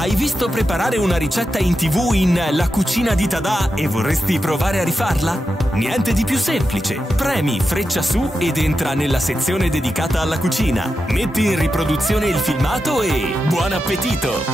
Hai visto preparare una ricetta in tv in La cucina di Tada e vorresti provare a rifarla? Niente di più semplice. Premi freccia su ed entra nella sezione dedicata alla cucina. Metti in riproduzione il filmato e buon appetito!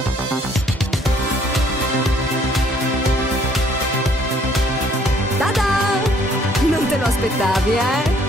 Tada! Non te lo aspettavi, eh?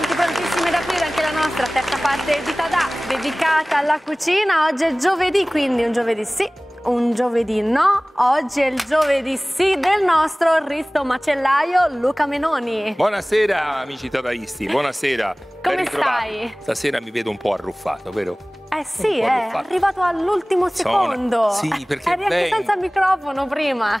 Prontissimi ad aprire anche la nostra terza parte di Tada, dedicata alla cucina. Oggi è giovedì, quindi un giovedì sì, un giovedì no. Oggi è il giovedì sì del nostro risto macellaio Luca Menoni. Buonasera amici tadaisti, buonasera. Come stai? Stasera mi vedo un po' arruffato, vero? Eh sì, po' è arruffato. arrivato all'ultimo Sono- secondo. sì, perché Eri anche senza microfono prima.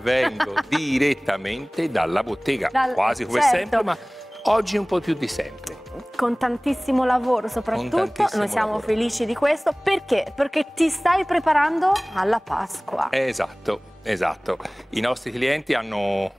Vengo direttamente dalla bottega, Dal- quasi come certo. sempre, ma oggi un po' più di sempre. Con tantissimo lavoro soprattutto, tantissimo noi siamo lavoro. felici di questo. Perché? Perché ti stai preparando alla Pasqua. Esatto, esatto. I nostri clienti hanno...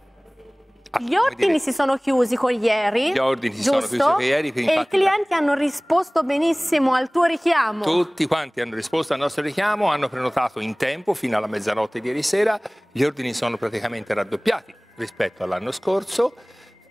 ah, Gli ordini dire, si sono chiusi con ieri. Gli ordini si giusto? sono chiusi con ieri, E i clienti hanno risposto benissimo al tuo richiamo. Tutti quanti hanno risposto al nostro richiamo, hanno prenotato in tempo fino alla mezzanotte di ieri sera, gli ordini sono praticamente raddoppiati rispetto all'anno scorso,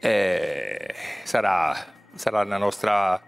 Eh, sarà, sarà la nostra,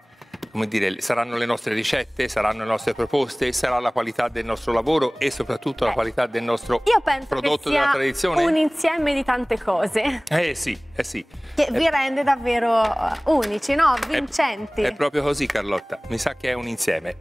come dire, saranno le nostre ricette, saranno le nostre proposte, sarà la qualità del nostro lavoro e soprattutto la Eh, qualità del nostro Io penso prodotto che della tradizione. un insieme di tante cose Eh sì, eh sì. che vi rende davvero eh, unici, no? Vincenti. È proprio così Carlotta, mi sa che è un insieme.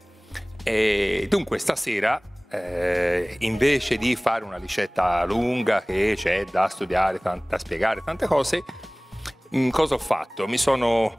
E dunque stasera, eh, invece di fare una ricetta lunga che c'è da studiare, da spiegare tante cose, mh, cosa ho fatto? Mi sono...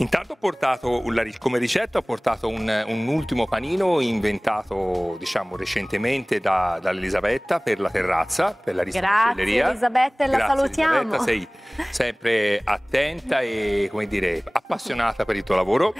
Intanto ho portato, come ricetta ho portato un, un ultimo panino inventato diciamo recentemente da, da Elisabetta per la terrazza, per la Grazie, ristorcelleria. Elisabetta, e la Grazie, salutiamo. Elisabetta, sei sempre attenta e come dire appassionata per il tuo lavoro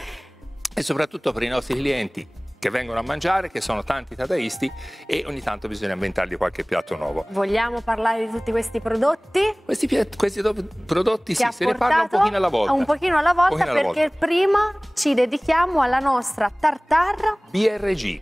e soprattutto per i nostri clienti che vengono a mangiare, che sono tanti tadaisti e ogni tanto bisogna inventargli qualche piatto nuovo. Vogliamo parlare di tutti questi prodotti? Questi, questi do- prodotti che sì, se ne parla un pochino alla volta. Un pochino alla volta pochino alla perché prima ci dedichiamo alla nostra tartar. BRG,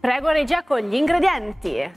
Prego regia con gli ingredienti.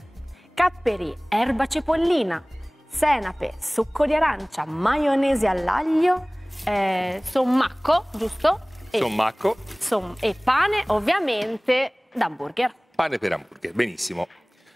Capperi, erba cipollina, senape, succo di arancia, maionese all'aglio, eh, sommacco, giusto? E, sommacco, som- e pane ovviamente d'hamburger. pane per hamburger, benissimo.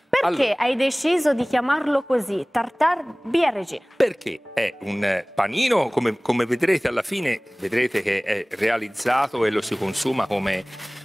Perché Allora, hai deciso di chiamarlo così, tartar BRG? perché è un panino, come, come vedrete alla fine, vedrete che è realizzato e lo si consuma come,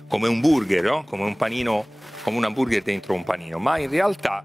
come un burger, no? come un panino, come un hamburger dentro un panino, ma in realtà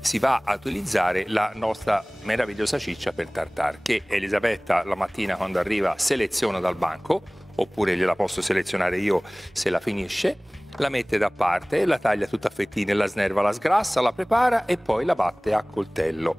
si va a utilizzare la nostra meravigliosa ciccia per tartar, che Elisabetta la mattina quando arriva seleziona dal banco, oppure gliela posso selezionare io se la finisce, la mette da parte, la taglia tutta a fettine, la snerva, la sgrassa, la prepara e poi la batte a coltello.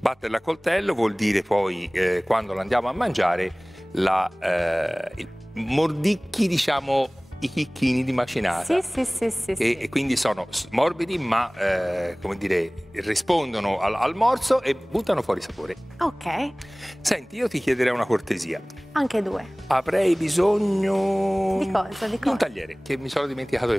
Batterla a coltello vuol dire poi, eh, quando la andiamo a mangiare, la, eh, mordicchi, diciamo, i chicchini di macinata. Sì, sì, sì, sì. E, sì. e quindi sono morbidi, ma eh, come dire, rispondono al, al morso e buttano fuori sapore. Ok, Senti, io ti chiederei una cortesia. anche due. Avrei bisogno Di cosa, di cosa? un tagliere che mi sono dimenticato di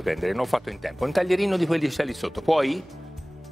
prendere, non ho fatto in tempo. Un taglierino di quelli che c'è lì sotto. Puoi?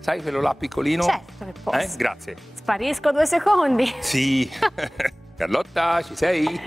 Sai quello là piccolino? Certo che posso. Eh? Grazie. Sparisco due secondi. Sì. Carlotta, ci sei?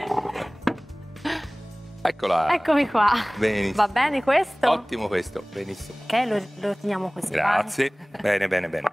Eccola. Eccomi qua. Benissimo. Va bene questo? Ottimo questo, benissimo. Ok, lo, lo teniamo così. Grazie. Bene, bene, bene.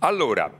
Allora,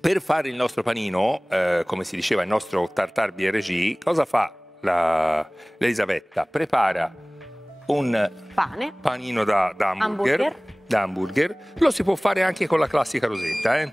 per fare il nostro panino, eh, come si diceva, il nostro tartar BRG, cosa fa la- l'Elisabetta? Prepara un vai. Pane. panino da, da hamburger, Hamburger. da hamburger. Lo si può fare anche con la classica rosetta, eh?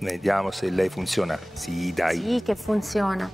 Vediamo se lei funziona. Sì, dai. Sì, che funziona.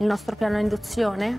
Il nostro piano induzione?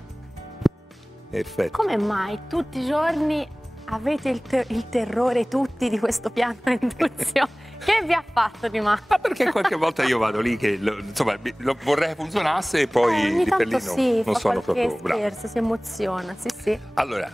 Perfetto. Come mai tutti i giorni avete il, ter- il terrore tutti di questo piano induzione? che vi ha fatto di male? Ma perché qualche volta io vado lì che lo- insomma lo vorrei funzionasse e poi Eh, di per lì non, sì, non sono proprio bravo. scherzo, si emoziona, sì sì. Allora,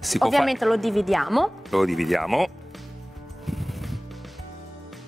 si Ovviamente lo dividiamo, lo dividiamo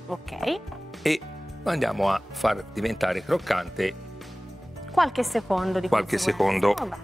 ok. e andiamo a far diventare croccante Qualche secondo di Qualche secondo. Vabbè.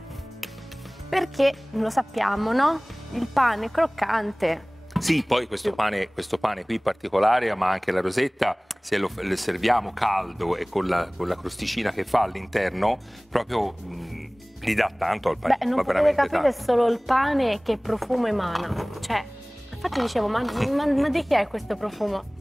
perché lo sappiamo, no? Il pane croccante. Sì, poi questo pane, questo pane qui particolare, ma anche la rosetta, se lo, lo serviamo caldo e con la, con la, crosticina che fa all'interno, proprio mh, gli dà tanto al pane. Beh, non potete capire tanto. solo il pane che profumo emana. Cioè, infatti dicevo, ma, ma, ma di chi è questo profumo?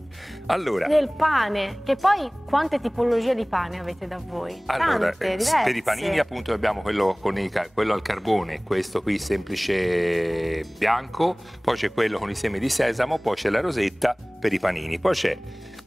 Allora, del pane, che poi quante tipologie di pane avete da voi? Allora, Tante, eh, per i panini appunto abbiamo quello, i, quello, al carbone, questo qui semplice bianco, poi c'è quello con i semi di sesamo, poi c'è la rosetta per i panini, poi c'è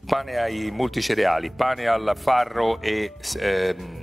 pane ai multicereali, pane al farro e... Ehm,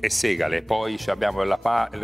e segale, poi abbiamo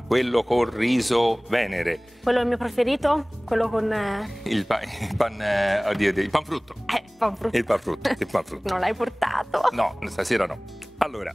quello con riso venere. Quello è il mio preferito? Quello con... Eh... Il, pan, il, pan, eh, oddio, il panfrutto. Eh, panfrutto. Il panfrutto, il panfrutto. non l'hai portato? No, stasera no. Allora.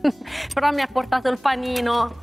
Però mi ha portato il panino,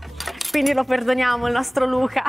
quindi lo perdoniamo il nostro Luca.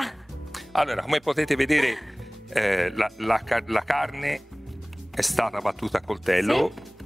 Allora, come potete vedere, eh, la, la, la, carne è stata battuta a coltello. Sì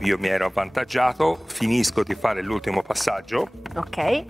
io mi ero avvantaggiato, finisco di fare l'ultimo passaggio. Ok.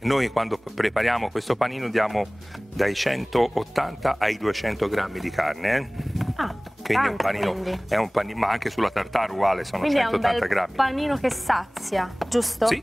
Noi quando prepariamo questo panino diamo dai 180 ai 200 grammi di carne. Eh? Ah, quindi, tanto, è un panino, quindi. è un panino, ma anche sulla tartare uguale sono quindi 180 grammi. È un panino che sazia, giusto? Sì.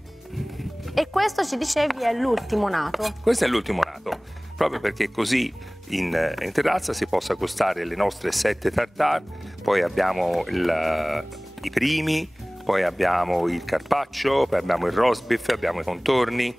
E questo ci dicevi è l'ultimo nato? Questo è l'ultimo nato, proprio perché così in, in terrazza si possa gustare le nostre sette tartare, poi abbiamo il, i primi, poi abbiamo il carpaccio, poi abbiamo il roast beef, abbiamo i contorni.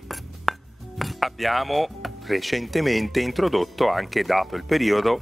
Abbiamo recentemente introdotto, anche dato il periodo,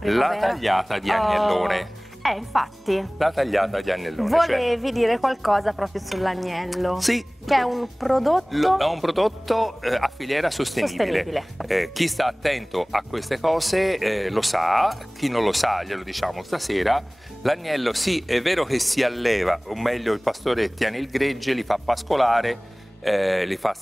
la tagliata di agnellone. Oh. Eh, infatti. La tagliata di agnellone. Volevi cioè... dire qualcosa proprio sull'agnello. Sì. Che è un prodotto... È un prodotto eh, a filiera sostenibile. sostenibile. Eh, chi sta attento a queste cose eh, lo sa, chi non lo sa glielo diciamo stasera. L'agnello sì, è vero che si alleva, o meglio il pastore tiene il gregge, li fa pascolare, eh, li fa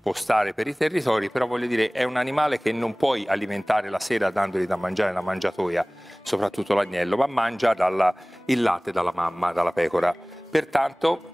spostare per i territori, però voglio dire è un animale che non puoi alimentare la sera dandogli da mangiare la mangiatoia, soprattutto l'agnello, ma mangia dalla, il latte dalla mamma, dalla pecora. Pertanto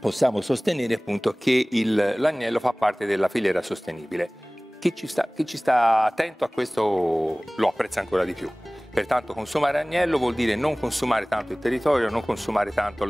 possiamo sostenere appunto che l'agnello fa parte della filiera sostenibile. Chi ci, sta, chi ci sta attento a questo lo apprezza ancora di più. Pertanto consumare agnello vuol dire non consumare tanto il territorio, non consumare tanto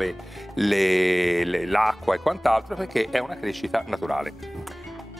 l'acqua e quant'altro perché è una crescita naturale.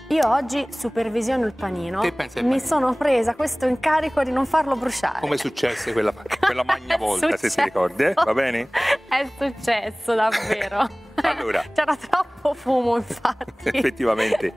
Io oggi supervisiono il panino. Che pensi Mi sono presa questo incarico di non farlo bruciare. Come successe quella, quella magna volta, se ti ricordi, eh? va bene? È successo, davvero. allora. C'era troppo fumo, infatti. Effettivamente.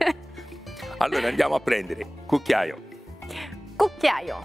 Allora andiamo a prendere cucchiaio. Cucchiaio.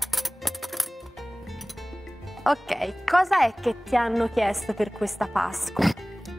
Ok, cosa è che ti hanno chiesto per questa Pasqua?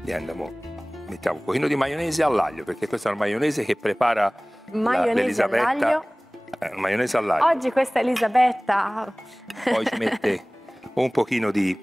E andiamo, mettiamo un pochino di maionese all'aglio, perché questa è una maionese che prepara maionese all'aglio. Eh, maionese all'aglio. Oggi questa è Elisabetta. Poi ci mette un pochino di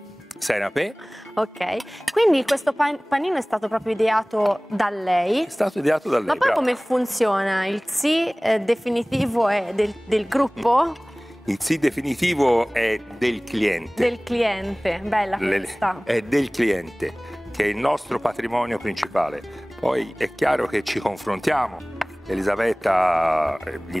senape. Ok, quindi questo panino è stato proprio ideato da lei? È stato ideato da lei. Ma poi bravo. come funziona? Il sì eh, definitivo è del, del gruppo? Il sì definitivo è del cliente. Del cliente, bella questa. È del cliente, che è il nostro patrimonio principale. Poi è chiaro che ci confrontiamo. Elisabetta eh, gli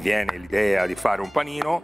viene l'idea di fare un panino,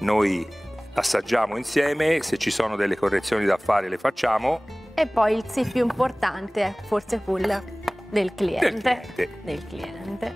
noi assaggiamo insieme, se ci sono delle correzioni da fare le facciamo. E poi il sì più importante è forse quello del cliente. Del cliente. Del cliente.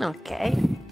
Ok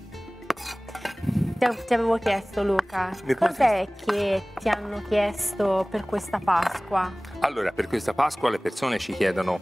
ti avevo chiesto Luca, cos'è che ti hanno chiesto per questa Pasqua? Allora, per questa Pasqua le persone ci chiedono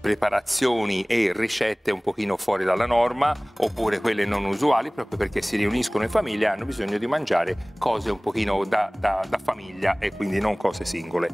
preparazioni e ricette un pochino fuori dalla norma oppure quelle non usuali proprio perché si riuniscono in famiglia e hanno bisogno di mangiare cose un pochino da, da, da famiglia e quindi non cose singole.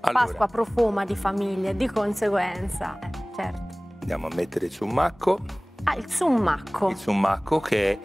Allora, Pasqua profuma di famiglia, di conseguenza, eh, certo. Andiamo a mettere il summacco. Ah, il summacco. Il summacco che è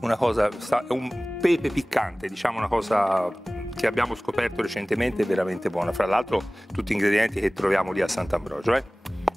una cosa, un pepe piccante, diciamo una cosa che abbiamo scoperto recentemente veramente buona. Fra l'altro tutti ingredienti che troviamo lì a Sant'Ambrogio. Eh?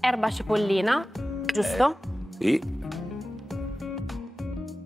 Erba cipollina, giusto? Eh, sì.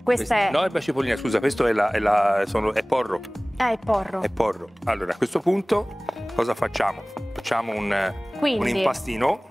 Questa è... No, erba cipollina, scusa, questo è, la, è, la, sono, è porro. Ah, è porro. È porro. Allora, a questo punto cosa facciamo? Facciamo un, un impastino.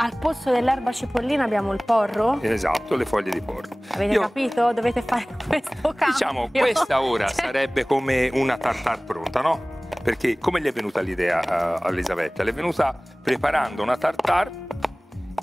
Al posto dell'erba cipollina abbiamo il porro? Esatto, le foglie di porro. Avete Io- capito? Dovete fare questo cambio. Diciamo, questa ora Cioè, sarebbe come una tartar pronta, no? Perché come gli è venuta l'idea a a Elisabetta? Le è venuta preparando una tartar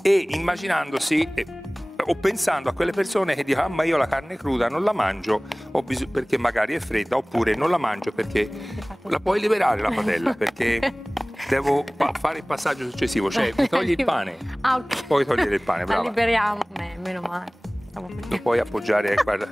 e immaginandosi eh, o pensando a quelle persone che dicono ah ma io la carne cruda non la mangio perché magari è fredda oppure non la mangio perché la puoi liberare la padella perché devo fare il passaggio successivo cioè mi togli il pane Ah, ok. puoi togliere il pane La brava liberiamo. Eh, meno male. Lo puoi appoggiare guarda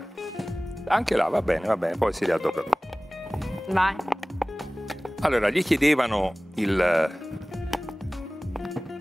anche là va bene va bene poi si riaddobba Vai. Allora, gli chiedevano il,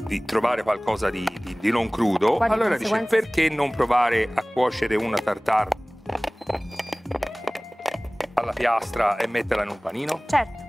di trovare qualcosa di, di- di non crudo. Quali allora dice, perché non provare a cuocere una tartar alla piastra e metterla in un panino? Certo.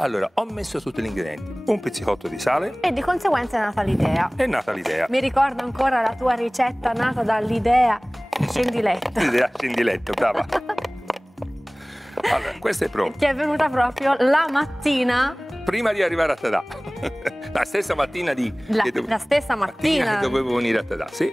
Allora, ho messo tutti gli ingredienti. Un pizzicotto di sale, E di conseguenza è nata l'idea. è nata l'idea. Mi ricordo ancora la tua ricetta nata dall'idea scendi letto. L'idea scendi letto, brava. Allora, questa è pronta. Ti è venuta proprio la mattina, Prima di arrivare a Tadà. La stessa mattina di... la, che dove- la stessa mattina, che dovevo venire a Tadà, sì.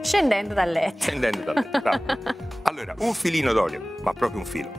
scendendo dal letto. scendendo da letto. brava. Allora, un filino d'olio, ma proprio un filo.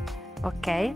Ok.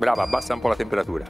Brava, abbassa un po' la temperatura.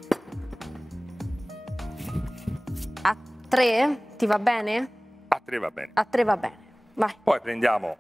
A tre ti va bene? A tre va bene. A tre va bene. Vai. Poi prendiamo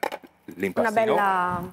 Una l'impastino. bella...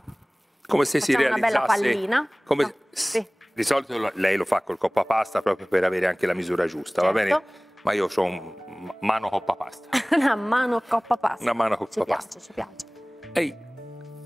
come se si facciamo una bella realizzasse pallina. come- No, sì. Di solito lei lo fa col coppa pasta proprio per avere anche la misura giusta, va Certo. bene? Ma io ho un mano coppa pasta. Una mano coppa pasta. Una mano coppa Ci piace, pasta. ci piace. E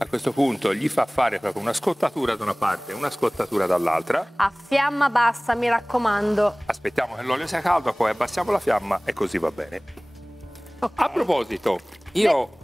a questo punto gli fa fare proprio una scottatura da una parte e una scottatura dall'altra. A fiamma bassa, mi raccomando. Aspettiamo che l'olio sia caldo, poi abbassiamo la fiamma e così va bene. Ok. A proposito, io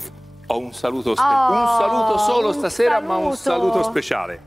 ho un saluto, Oh, un saluto solo un stasera, ma un saluto. saluto speciale.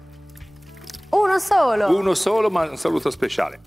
Uno solo. Uno solo, ma un saluto speciale.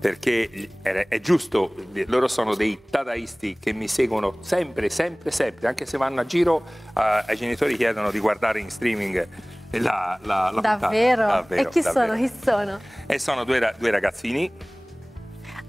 Perché è, giusto, loro sono dei tadaisti che mi seguono sempre, sempre, sempre, anche se vanno a giro, eh, ai genitori chiedono di guardare in streaming la, la, la puntata. Davvero? Davvero, E chi davvero. sono? Chi sono? E sono due, due ragazzini,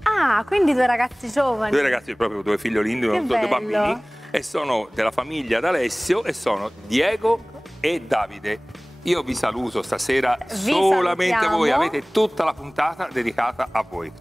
Ah, quindi due ragazzi giovani. due ragazzi proprio due figliolini, due, due bambini, e sono della famiglia d'Alessio e sono Diego e Davide. Io vi saluto stasera, Vi solamente salutiamo. voi avete tutta la puntata dedicata a voi.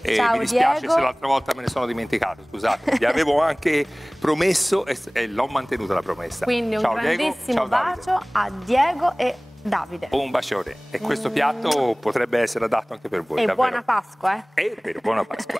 E Ciao, mi dispiace Diego. se l'altra volta me ne sono dimenticato, scusate. Vi avevo anche promesso e, e l'ho mantenuta la promessa. Quindi un Ciao Diego, grandissimo Davide. bacio a Diego e Davide. Un bacione. E questo piatto potrebbe essere adatto anche per voi. e davvero. buona Pasqua, eh. E per buona Pasqua.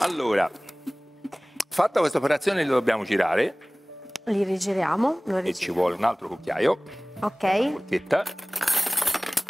Allora, fatta questa operazione li dobbiamo girare Li rigiriamo. Lo e ci vuole un altro cucchiaio, Ok. forchetta.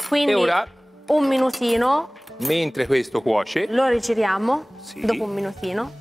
Quindi E ora? un minutino Mentre questo cuoce, lo rigiriamo. Sì. Dopo un minutino.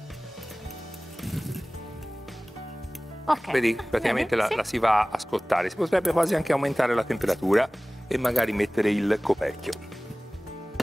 Ok. vedi, praticamente Bene, la, sì. la si va a scottare. Si potrebbe quasi anche aumentare la temperatura e magari mettere il coperchio.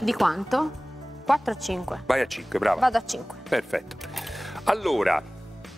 Di quanto? 4 o 5? Vai a 5, brava. Vado a 5. Perfetto. Allora,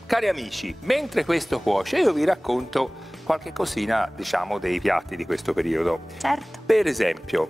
cari amici, mentre questo cuoce io vi racconto qualche cosina, diciamo, dei piatti di questo periodo. Certo. Per esempio,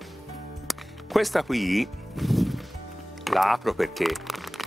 questa qui la apro perché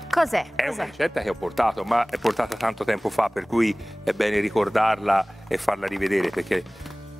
Cos'è? è una Cos'è? ricetta che ho portato, ma è portata tanto tempo fa, per cui è bene ricordarla e farla rivedere perché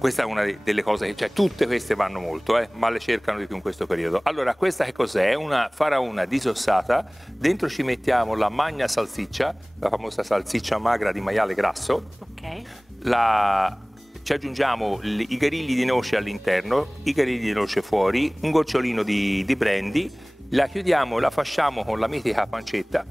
questa è una de- delle cose che, cioè tutte queste vanno molto, eh, ma le cercano di più in questo periodo. Allora, questa che cos'è? È una faraona disossata, dentro ci mettiamo la magna salsiccia, la famosa salsiccia magra di maiale grasso, Ok. la- ci aggiungiamo i garigli di noce all'interno, i garigli di noce fuori, un gocciolino di, di brandy, la chiudiamo, la fasciamo con la mitica pancetta,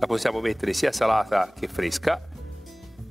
la possiamo mettere sia salata che fresca,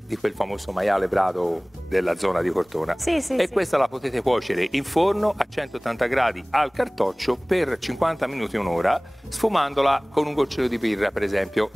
di quel famoso maiale brado della zona di Cortona. Sì, sì, e sì. questa la potete cuocere in forno a 180 gradi al cartoccio per 50 minuti un'ora, sfumandola con un gocciolo di birra, per esempio.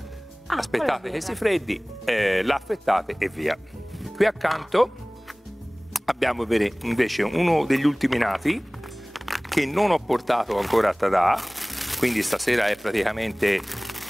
Ah, Aspettate che si freddi, eh, l'affettate e via. Qui accanto abbiamo invece uno degli ultimi nati che non ho portato ancora a Tadà, quindi stasera è praticamente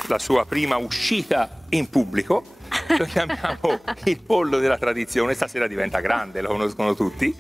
la sua prima uscita in pubblico lo chiamiamo il pollo della tradizione, stasera diventa grande, lo conoscono tutti.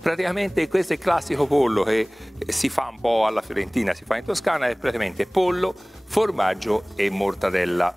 Praticamente questo è il classico pollo che si fa un po' alla fiorentina, si fa in Toscana, è praticamente pollo, formaggio e mortadella.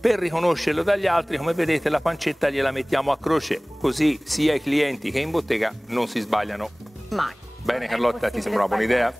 Per riconoscerlo dagli altri, come vedete, la pancetta gliela mettiamo a croce, così sia i clienti che in bottega non si sbagliano. Mai. Bene Carlotta, ti sembra una buona idea?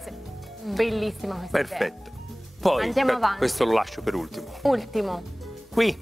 Bellissima questa idea. Perfetto. Poi, Andiamo per- questo lo lascio per ultimo. Ultimo. Qui,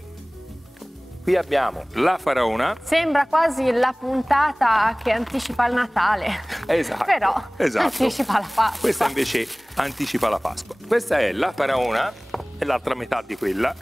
qui abbiamo la faraona. Sembra quasi la puntata che anticipa il Natale. Esatto. Però esatto. anticipa la Pasqua. Questa invece anticipa la Pasqua. Questa è la faraona e l'altra metà di quella,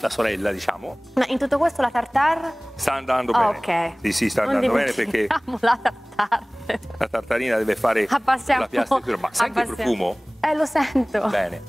la sorella diciamo, Ma in tutto questo la tartare? sta andando Ah, bene. ok. Sì, sì, sta andando bene perché la tartare. la tartarina deve fare Abbassiamo. la piastra. Ma senti il profumo? Eh, lo sento. Bene.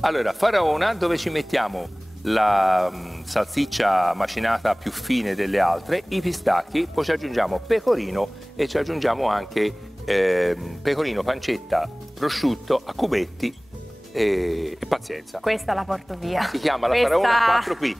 Allora, faraona dove ci mettiamo la mm, salsiccia macinata più fine delle altre, i pistacchi, poi ci aggiungiamo pecorino e ci aggiungiamo anche ehm, pecorino, pancetta, prosciutto a cubetti e, e pazienza. Questa la porto via. Si chiama la Questa- faraona 4P.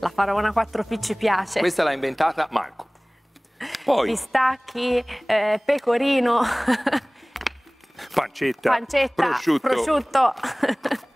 la faraona 4P ci piace. Questa l'ha inventata Marco. Poi Pistacchi, eh, pecorino, pancetta, pancetta, prosciutto. prosciutto.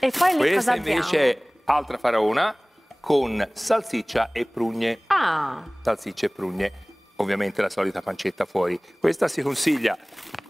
e poi lì Questa invece è altra faraona con salsiccia e prugne. Ah, salsicce e prugne, ovviamente la solita pancetta fuori. Questa si consiglia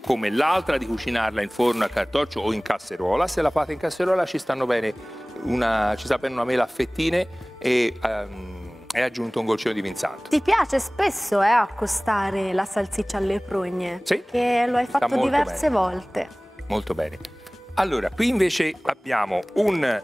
come l'altra di cucinarla in forno a cartoccio o in casseruola. Se la fate in casseruola ci stanno bene una, ci sta bene una mela a fettine e ehm, è aggiunto un golcino di vinsanto. ti piace spesso eh, accostare la salsiccia alle prugne? Sì. Che lo hai fatto diverse bene. volte. Molto bene. Allora, qui invece abbiamo un,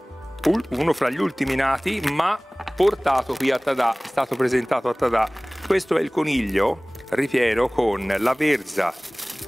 uno fra gli ultimi nati, ma portato qui a Tadà, è stato presentato a Tadà. Questo è il coniglio ripieno con la verza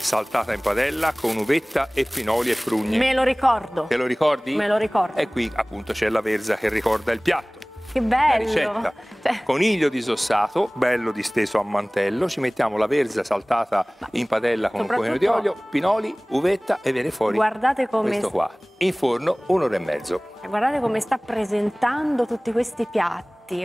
saltata in padella con uvetta e pinoli e prugne. Me lo ricordo. Te lo ricordi? Me lo ricordo. E qui appunto c'è la verza che ricorda il piatto. Che La bello. ricetta. Cioè, Coniglio disossato, bello disteso a mantello, ci mettiamo la verza saltata in padella con un pochino di olio, pinoli, uvetta e viene fuori Guardate come- questo qua. In forno un'ora e mezzo. guardate come sta presentando tutti questi piatti.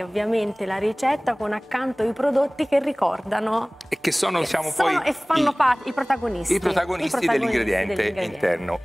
Ovviamente la ricetta con accanto i prodotti che ricordano E che sono, diciamo, sono poi e fanno i, parte i protagonisti. i protagonisti protagonisti dell'ingrediente dell'ingrediente. interno.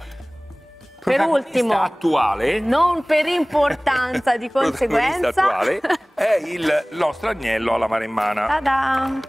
Per ultimo, attuale, non per importanza di conseguenza. attuale è il nostro agnello alla maremmana. Ta-da!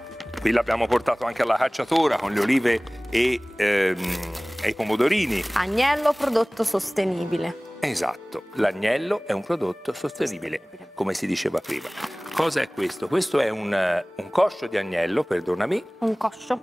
Qui l'abbiamo portato anche alla cacciatora con le olive e, ehm, e i pomodorini. Agnello prodotto sostenibile. Esatto, l'agnello è un prodotto sostenibile, come si diceva prima. Cosa è questo? Questo è un, un coscio di agnello, perdonami, Un coscio.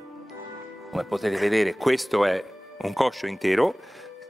come potete vedere questo è un coscio intero,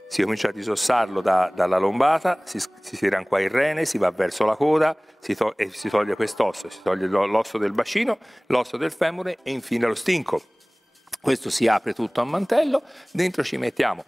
si comincia a disossarlo da- dalla lombata, si, si tira qua il rene, si va verso la coda si to- e si toglie quest'osso, si toglie l'o- l'osso del bacino, l'osso del femore e infine lo stinco. Questo si apre tutto a mantello, dentro ci mettiamo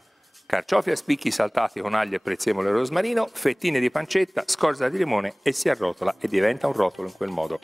carciofi a spicchi saltati con aglio e prezzemolo e rosmarino, fettine di pancetta, scorza di limone e si arrotola e diventa un rotolo in quel modo.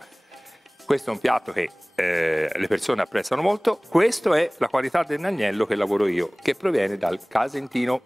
Questo è un piatto che eh, le persone apprezzano molto. Questo è la qualità dell'agnello che lavoro io, che proviene dal Casentino.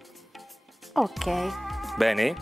Ok. Bene?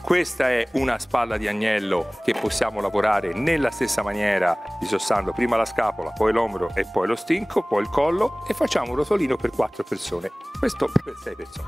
Questa è una spalla di agnello che possiamo lavorare nella stessa maniera, disossando prima la scapola, poi l'ombro e poi lo stinco, poi il collo e facciamo un rotolino per quattro persone. Questo per sei persone.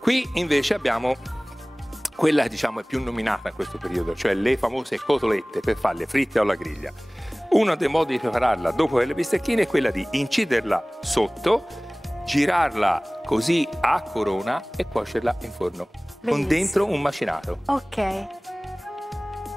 Qui invece abbiamo quella che diciamo è più nominata in questo periodo, cioè le famose cotolette per farle fritte alla griglia. Uno dei modi di prepararla dopo le bistecchine è quella di inciderla sotto, girarla così a corona e cuocerla in forno con Bellissimo. dentro un macinato. Ok.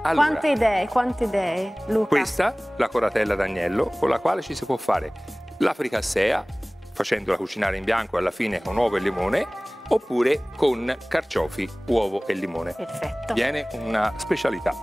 Allora, Quante idee, quante idee, Luca? questa, la coratella d'agnello, con la quale ci si può fare la fricassea, facendola cucinare in bianco alla fine con uovo e limone, oppure con carciofi, uovo e limone. Perfetto. Viene una specialità.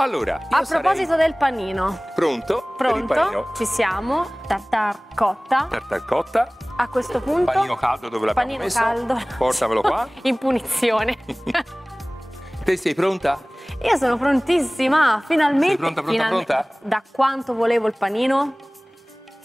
Allora, A sarei proposito del panino, pronto, pronto? panino Ci siamo. Tartar cotta. tartar cotta, A questo punto. panino caldo dove l'abbiamo Panino messo? caldo. Portamelo qua. In punizione. Te sei pronta? Io sono prontissima, finalmente. Sei pronta, pronta, finalmente. pronta? Da quanto volevo il panino?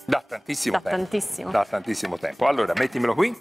Da tantissimo Da tempo. tantissimo. Da tantissimo tempo. Allora, mettimelo qui.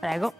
Prego.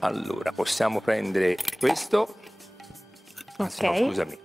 Allora, possiamo prendere questo no, Ok. scusami.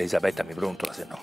Elisabetta mi brontola se no.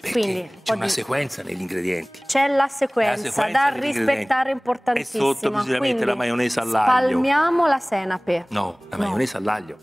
Perché Quindi, c'è una di- sequenza negli ingredienti. C'è la sequenza, sequenza da rispettare importantissima. E sotto bisogna mettere Quindi la maionese all'aglio. Spalmiamo la senape. No, la No. maionese all'aglio.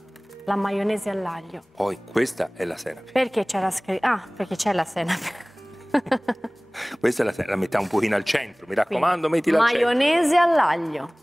La maionese all'aglio. Poi questa è la senape. Perché c'è la scri- Ah, perché c'è la senape. Questa è la, senape. la mettiamo un pochino al centro. Mi raccomando, mettila al. Maionese all'aglio.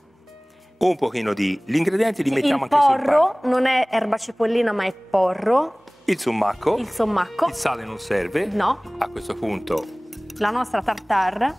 Un pochino di... Gli ingredienti li mettiamo Il anche sul porro non è erba cipollina, ma è porro. Il summacco. Il sommacco. Il sale non serve. No. A questo punto La nostra tartare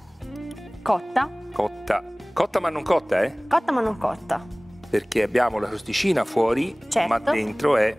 cotta. cotta. Cotta ma non cotta, eh? Cotta ma non cotta. Perché abbiamo la crosticina fuori, Certo. ma dentro è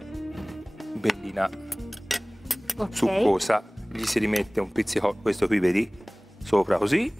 bellina Ok. succosa. Gli si rimette un pizzico, questo qui vedi? Sopra così.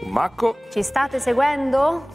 Summacco. Ci state seguendo?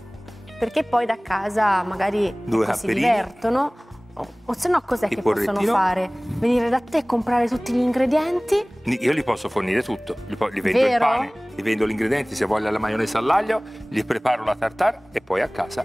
Perché poi da casa magari Due si divertono. O, o se no cos'è Il che possono fare? Venire da te e comprare tutti gli ingredienti? Io li posso fornire tutto, gli, po- gli vendo il Vero? pane, gli vendo gli ingredienti, se voglio la maionese all'aglio, gli preparo la tartare e poi a casa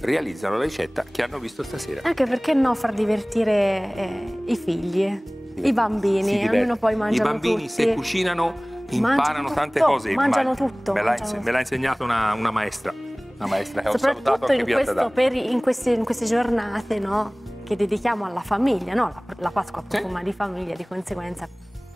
realizzano la ricetta che hanno visto stasera. Anche perché no far divertire eh, i figli, i bambini, almeno poi mangiano I bambini tutti. se cucinano imparano Mangiano tante tutto, cose. mangiano Ma- tutto, Me l'ha, inse- insegnato una, una maestra, una maestra che ho salutato Soprattutto in, questo peri- in, questi- in queste giornate no? Che dedichiamo alla famiglia, no? la, la Pasqua Sì. profuma di famiglia, di conseguenza.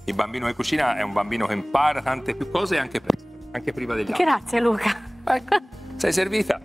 Il bambino che cucina è un bambino che impara tante più cose anche, per- anche prima degli altri. Grazie Luca. Ecco, sei servita.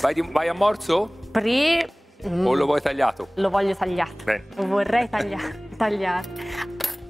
Vai, di- vai a morso Pri... o lo vuoi tagliato? Lo voglio tagliato. Bene. Lo vorrei tagliato. tagliato.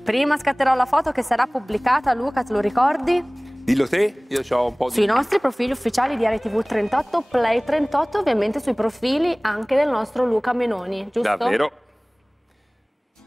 Prima scatterò la foto che sarà pubblicata, Luca, te lo ricordi? Dillo te, io ho un po' di... Sui nostri profili ufficiali di RTV 38, Play 38, ovviamente sui profili anche del nostro Luca Menoni, giusto? Davvero.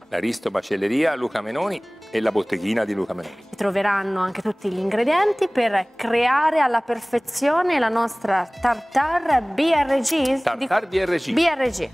L'Aristo Macelleria, Luca Menoni e la botteghina di Luca Menoni. Troveranno anche tutti gli ingredienti per creare alla perfezione la nostra tartare BRG. Tartare BRG. BRG.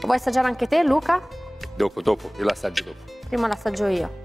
Lo vuoi assaggiare anche te, Luca? Dopo, dopo, io l'assaggio dopo. Prima l'assaggio io.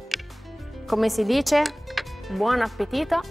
Come si dice? Buon appetito.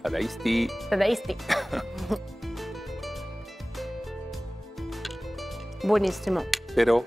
Dadaisti. Dadaisti. Buonissimo. Però,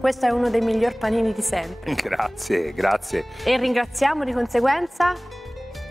Questo è uno dei miglior panini di sempre. grazie, grazie. E ringraziamo di conseguenza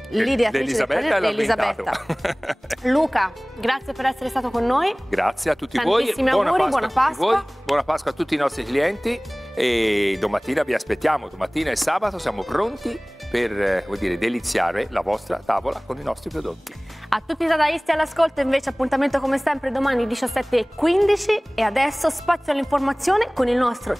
l'ideatrice del L'Elisabetta panino, e Elisabetta. l'avventato. Luca, grazie per essere stato con noi. Grazie a tutti voi. Tantissimi auguri, buona a tutti voi. Pasqua. Buona Pasqua a tutti i nostri clienti e domattina vi aspettiamo, domattina e sabato siamo pronti per eh, dire, deliziare la vostra tavola con i nostri prodotti. A tutti i dadaisti all'ascolto invece appuntamento come sempre domani 17.15 e adesso spazio all'informazione con il nostro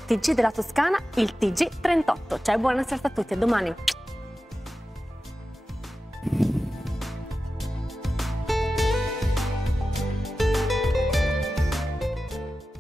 TG della Toscana, il TG38. Ciao e buona serata a tutti a domani.